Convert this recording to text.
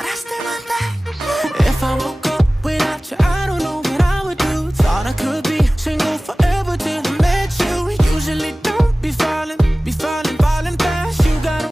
If I woke up without you, I don't know what I would do. Thought I could be single forever till I met you. We Usually don't be falling.